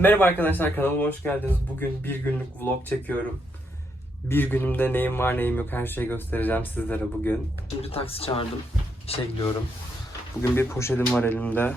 Merhaba arkadaşlar kanalıma hoş geldiniz. Bugün bir günlük vlog çekiyorum. Bir günümde neyim var neyim yok her şeyi göstereceğim sizlere bugün. Şimdi taksi çağırdım. İşe gidiyorum. Bugün bir poşetim var elimde.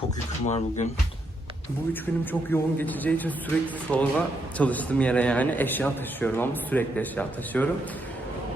Çok yüküm var bugün. Bu üç günüm çok yoğun geçeceği için sürekli sonra çalıştığım yere yani eşya taşıyorum ama sürekli eşya taşıyorum.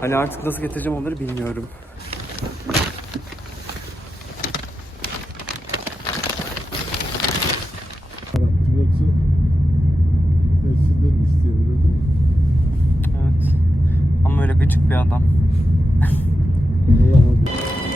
Hani artık nasıl getireceğim onları bilmiyorum.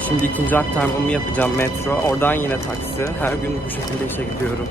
Şimdi ikinci aktarmamı yapacağım metro. Oradan yine taksi. Her gün bu şekilde işe gidiyorum.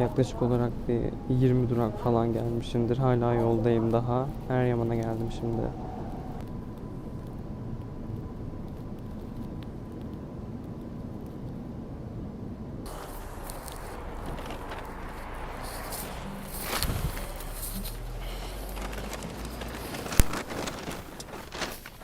Yaklaşık olarak bir 20 durak falan gelmişimdir. Hala yoldayım daha. Her yamana geldim şimdi.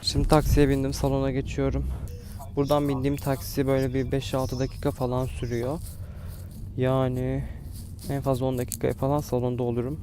Şimdi taksiye bindim, salona geçiyorum. Buradan bindiğim taksi böyle bir 5-6 dakika falan sürüyor. Yani en fazla 10 dakikaya falan salonda olurum.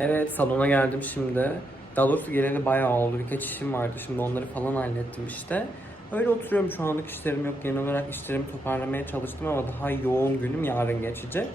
Evet salona geldim şimdi. Daha doğrusu geleli bayağı oldu. Birkaç işim vardı. Şimdi onları falan hallettim işte. Öyle oturuyorum şu anlık işlerim yok. Genel olarak işlerimi toparlamaya çalıştım ama daha yoğun günüm yarın geçecek.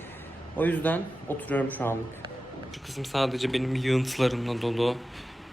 O yüzden oturuyorum şu anlık. Şu kısım sadece benim yığıntılarımla dolu.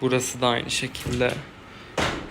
Burası da aynı şekilde.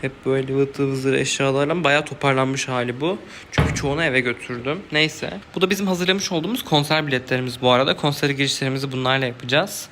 Hep böyle vıtı vızır eşyalarla bayağı toparlanmış hali bu. Çünkü çoğunu eve götürdüm. Neyse. Bu da bizim hazırlamış olduğumuz konser biletlerimiz bu arada. Konser girişlerimizi bunlarla yapacağız.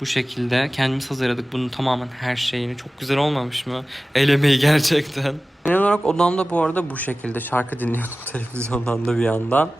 Bu şekilde kendimiz hazırladık bunun tamamen her şeyini. Çok güzel olmamış mı? El emeği gerçekten. Genel olarak odamda bu arada bu şekilde şarkı dinliyordum televizyondan da bir yandan.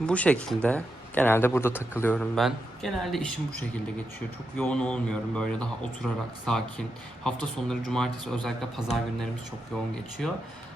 Bu şekilde genelde burada takılıyorum ben. Genelde işim bu şekilde geçiyor. Çok yoğun olmuyorum böyle daha oturarak sakin. Hafta sonları cumartesi özellikle pazar günlerimiz çok yoğun geçiyor.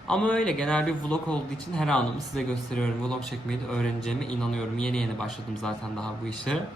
Ama öyle genel bir vlog olduğu için her anımı size gösteriyorum. Vlog çekmeyi de öğreneceğime inanıyorum. Yeni yeni başladım zaten daha bu işe.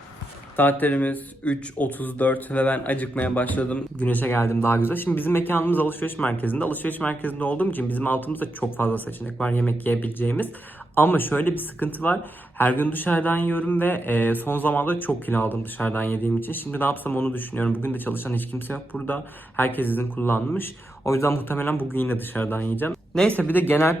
Saatlerimiz 3.34 ve ben acıkmaya başladım. Güneşe geldim daha güzel. Şimdi bizim mekanımız alışveriş merkezinde. Alışveriş merkezinde olduğum için bizim altımızda çok fazla seçenek var yemek yiyebileceğimiz. Ama şöyle bir sıkıntı var. Her gün dışarıdan yiyorum ve e, son zamanda çok kilo aldım dışarıdan yediğim için. Şimdi ne yapsam onu düşünüyorum. Bugün de çalışan hiç kimse yok burada. Herkes izin kullanmış. O yüzden muhtemelen bugün yine dışarıdan yiyeceğim. Neyse bir de genel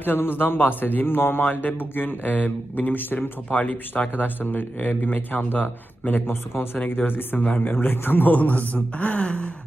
planımızdan bahsedeyim. Normalde bugün e, benim işlerimi toparlayıp işte arkadaşlarımla e, bir mekanda Melek Mosta konserine gidiyoruz. İsim vermiyorum reklam olmasın.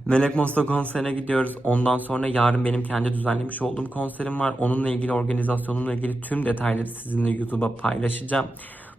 Melek Mosta konserine gidiyoruz. Ondan sonra yarın benim kendi düzenlemiş olduğum konserim var. Onunla ilgili organizasyonumla ilgili tüm detayları sizinle YouTube'a paylaşacağım.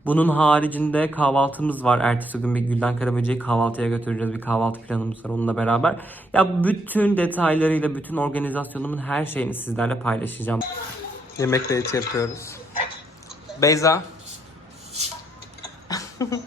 Bunun haricinde kahvaltımız var. Ertesi gün bir Gülden Karaböcek'i kahvaltıya götüreceğiz. Bir kahvaltı planımız var onunla beraber. Ya bütün detaylarıyla, bütün organizasyonumun her şeyini sizlerle paylaşacağım. Yemek date yapıyoruz. Beyza.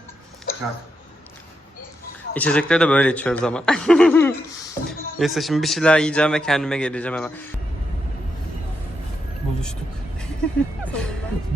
İçecekleri de böyle içiyoruz ama. Neyse şimdi bir şeyler yiyeceğim ve kendime geleceğim hemen. Buluştuk.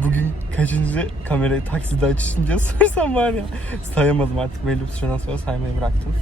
Bugün kaçıncı kamerayı takside açışın diye sorsam var ya. Sayamadım artık belli bir süreden sonra saymayı bıraktım.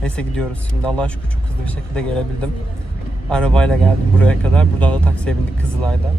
Neyse gidiyoruz şimdi Allah'a şükür çok hızlı bir şekilde gelebildim. Arabayla geldim buraya kadar. Buradan da taksiye bindik Kızılay'dan.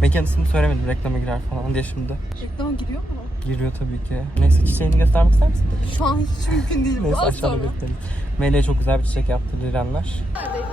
Mekan ismini söylemedim reklama girer falan diye şimdi. Reklama giriyor mu? Giriyor tabii ki. Neyse çiçeğini göstermek ister misin? Şu an hiç mümkün değil. Neyse aşağıda bekleyelim. Meleğe çok güzel bir çiçek yaptı Lirenler.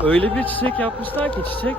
Öyle bir çiçek yapmışlar ki çiçek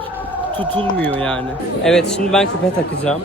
tutulmuyor yani. Evet şimdi ben küpe takacağım.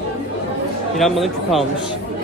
İrem bana küpe almış.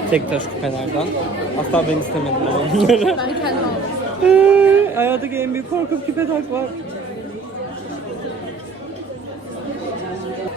Tek taş küpelerden. Asla ben istemedim ama onları. Ben kendim aldım. Hayattaki en büyük korkum küpe takmak.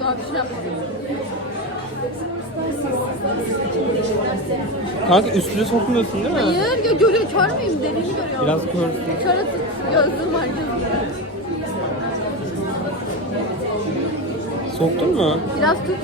Daha bir şey yapmadım. Kanka üstüne sokmuyorsun değil mi? Hayır ya görüyor kör müyüm? Deliğini görüyor. Biraz körsün. Kör atıp gözlüğüm var gözlüğüm. Soktun mu? Biraz tut.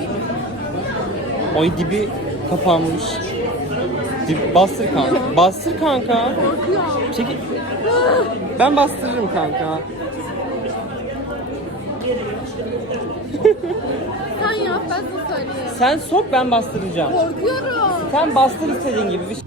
Ay dibi kapanmış. Dip, bastır kanka. Bastır kanka. Çekil. Ben bastırırım kanka. Sen yap ben sana söyleyeyim. Sen sok ben bastıracağım. Korkuyorum. Sen bastır istediğin gibi. Bir...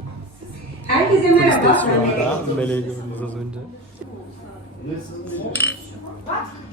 Herkese merhaba. Meleği gördünüz az önce.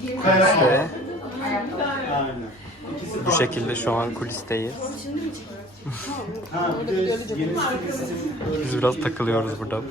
İşte bu şekilde şu an kulisteyiz. Biz biraz takılıyoruz burada.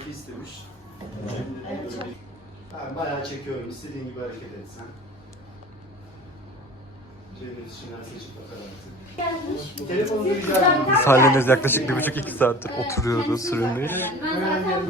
Ben bayağı çekiyorum. İstediğin gibi hareket et sen. Ceylin içinden seçip bakar artık. Telefonu rica edeyim. Biz haliniz yaklaşık bir buçuk iki saattir oturuyoruz sürünmüş.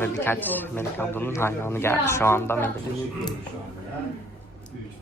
Ve birkaç Melek ablanın hayranı geldi şu anda Melek. 3,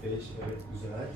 5, evet güzel.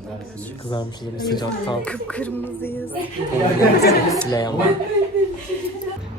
Güzelsiniz. Kızarmışlar sıcaktan. Kıpkırmızıyız. Siley ama.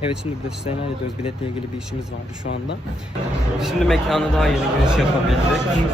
Evet şimdi işlerini hallediyoruz. Biletle ilgili bir işimiz vardı şu anda. Şimdi mekana daha yeni giriş yapabildik.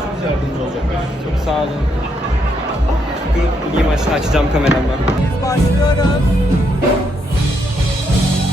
Çok sağ olun. İyiyim aşağı açacağım kameramı. Biz başlıyoruz.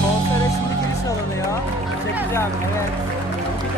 Konsere şimdi giriş alınıyor. Çekeceğim evet.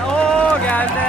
Oo geldi.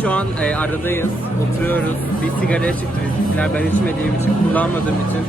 Biz şu an e, aradayız. Oturuyoruz. Bir sigaraya çıktık bizimkiler. Ben içmediğim için, kullanmadığım için.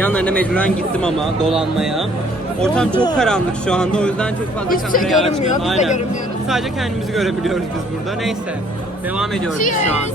Yanlarına mecburen gittim ama dolanmaya. Ortam çok karanlık şu anda o yüzden çok fazla Hiçbir şey kamerayı görünmüyor, açmıyorum. biz de Aynen. görünmüyoruz. Sadece kendimizi görebiliyoruz biz burada. Neyse. Devam ediyoruz biz şu an.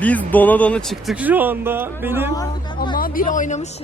Biz dona dona çıktık şu anda. Benim. Ama bir oynamışız.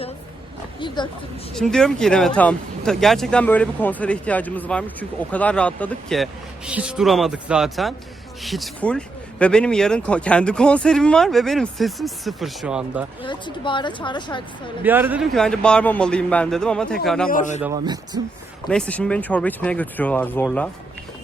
Bir döktürmüşüz. Şimdi diyorum ki İrem'e tam ta- gerçekten böyle bir konsere ihtiyacımız varmış çünkü o kadar rahatladık ki hiç duramadık zaten. Hiç full ve benim yarın ko- kendi konserim var ve benim sesim sıfır şu anda. Evet çünkü bağıra çağıra şarkı söyledi. Bir ara dedim ki bence bağırmamalıyım ben dedim ama tekrardan Oluyor. bağırmaya devam ettim. Neyse şimdi beni çorba içmeye götürüyorlar zorla.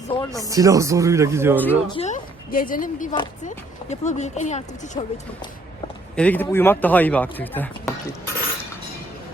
Zorla mı? Silah zoruyla gidiyorum. Çünkü gecenin bir vakti yapılabilecek en iyi aktivite çorba içmek. Eve gidip uyumak daha iyi bir aktivite.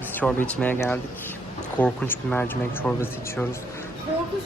Biz çorba içmeye geldik. Korkunç bir mercimek çorbası içiyoruz. Korkunç.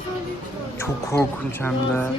Çok korkunç hem de.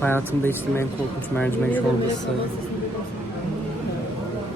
Hayatımda içtiğim en korkunç mercimek çorbası.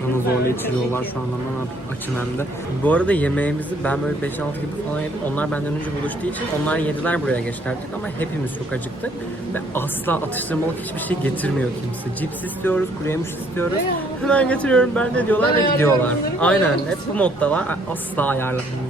Bana zorla içiriyorlar şu anda yapayım açım hem de. Bu arada yemeğimizi ben böyle 5-6 gibi falan yedim. Onlar benden önce buluştuğu için onlar yediler buraya geçerdik ama hepimiz çok acıktık. Ve asla atıştırmalık hiçbir şey getirmiyor kimse. Cips istiyoruz, kuru yemiş istiyoruz. Hemen getiriyorum ben de diyorlar Ben ve gidiyorlar. Aynen hep bu modda var. Asla ayarlanmıyor.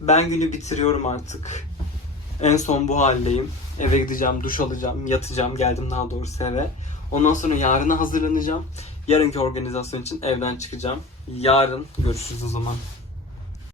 Ben günü bitiriyorum artık. En son bu haldeyim. Eve gideceğim, duş alacağım, yatacağım. Geldim daha doğrusu eve. Ondan sonra yarına hazırlanacağım. Yarınki organizasyon için evden çıkacağım. Yarın görüşürüz o zaman.